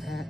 hats.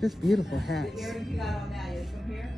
Just beautiful hats. The earrings you got on that is from here?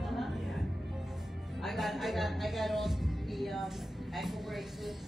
Uh-huh. I got, I got, I got all the, um, ankle bracelets.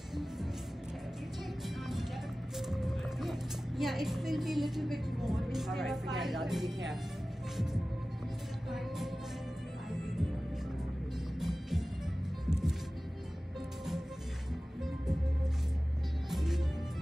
Yeah, it will be a little bit more. All Instead right, forget five, it, I'll give you cash.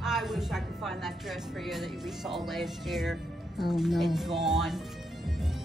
I wish I could find that dress for you that we saw last year. Oh no. It's gone.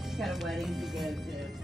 She's Got a wedding to go to.